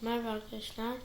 Merhaba arkadaşlar.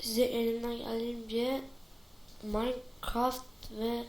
Size elimden geldiğince Minecraft ve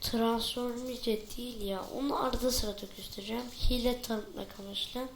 Transformice değil ya. Onu arada sırada göstereceğim. Hile tanıtmak amaçlı.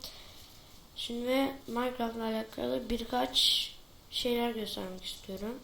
Şimdi Minecraft ile alakalı birkaç şeyler göstermek istiyorum.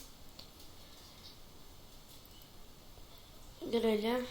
Görelim.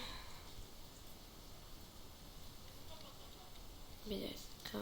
Bir dakika.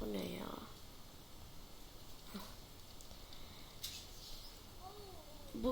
Bu ne ya?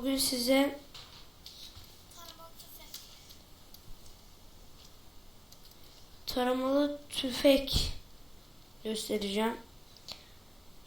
Bugün size taramalı tüfek göstereceğim.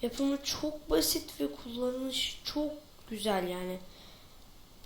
Yapımı çok basit ve kullanış çok güzel yani.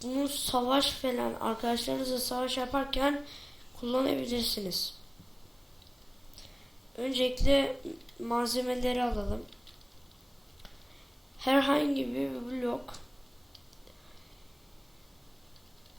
Bunu savaş falan arkadaşlarınızla savaş yaparken kullanabilirsiniz. Öncelikle malzemeleri alalım. Herhangi bir blok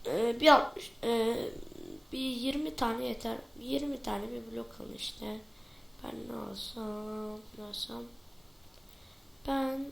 Ee, bir 60 e, bir 20 tane yeter. 20 tane bir blok alın işte. Ben ne alsam, ne alsam? Ben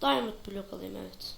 Diamond blok alayım evet.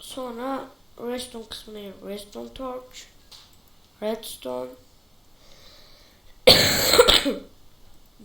Sonra redstone kısmına gir. Redstone torch, redstone,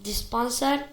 dispenser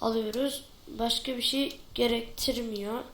alıyoruz. Başka bir şey gerektirmiyor.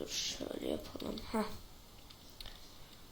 Dur şöyle yapalım. Heh.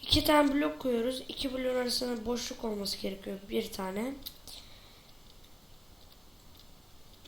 İki tane blok koyuyoruz. İki blok arasında boşluk olması gerekiyor. Bir tane.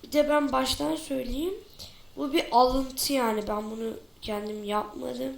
Bir de ben baştan söyleyeyim. Bu bir alıntı yani. Ben bunu kendim yapmadım.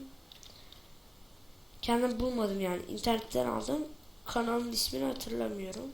Kendim bulmadım yani. İnternetten aldım. Kanalın ismini hatırlamıyorum.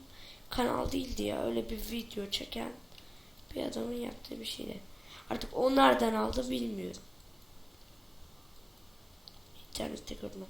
Kanal değildi ya. Öyle bir video çeken bir adamın yaptığı bir şeydi. Artık o nereden aldı bilmiyorum. İnternette gördüm.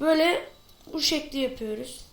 Böyle bu şekli yapıyoruz.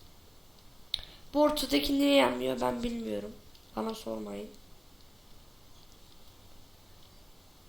Bu ortadaki niye yanmıyor ben bilmiyorum. Bana sormayın.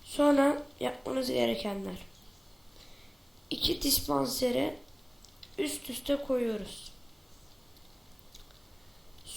Sonra yapmanız gerekenler. İki dispansere üst üste koyuyoruz.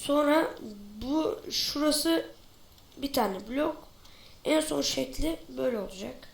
Sonra bu şurası bir tane blok. En son şekli böyle olacak.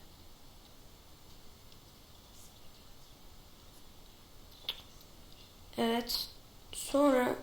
Evet. Sonra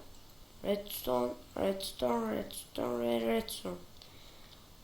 redstone, redstone, redstone ve redstone.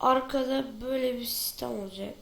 Arkada böyle bir sistem olacak.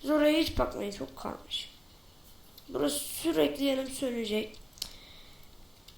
Siz oraya hiç bakmayın çok karmaşık. Burası sürekli yanıp sönecek.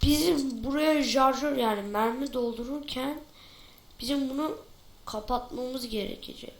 Bizim buraya şarjör yani mermi doldururken bizim bunu kapatmamız gerekecek.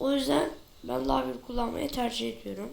O yüzden ben lavir kullanmayı tercih ediyorum.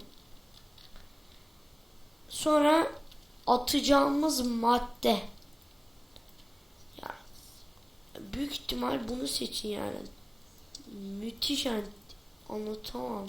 Sonra atacağımız madde. Ya büyük ihtimal bunu seçin yani. Müthiş yani anlatamam.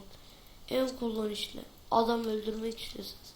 En kullanışlı. Adam öldürmek istiyorsunuz.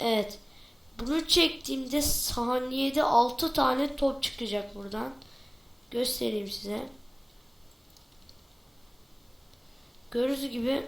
Evet. Bunu çektiğimde saniyede 6 tane top çıkacak buradan. Göstereyim size. Gördüğünüz gibi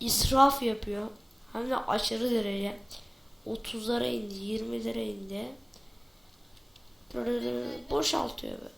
israf yapıyor. Hem de aşırı derece. 30'lara indi, 20'lere indi. Böyle boşaltıyor böyle.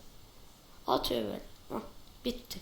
Atıyor böyle. Hah, bitti.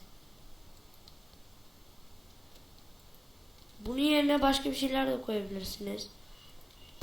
Bunun yerine başka bir şeyler de koyabilirsiniz.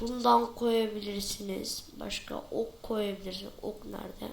Bundan koyabilirsiniz. Başka ok koyabilirsiniz. Ok nerede?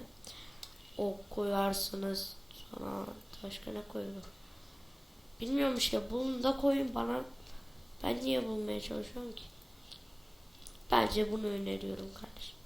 Ok koyarsınız. Sonra başka ne koyulur? Bilmiyorum işte. Bunu da koyun bana. Ben niye bulmaya çalışıyorum ki? Bence bunu öneriyorum kardeşim.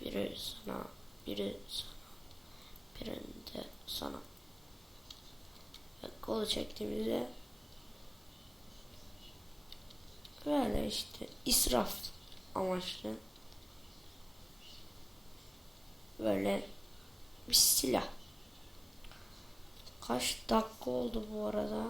Biri sana, biri sana, birini de sana. Kolu çektiğimizde böyle işte israf amaçlı böyle bir silah. Kaç dakika oldu bu arada?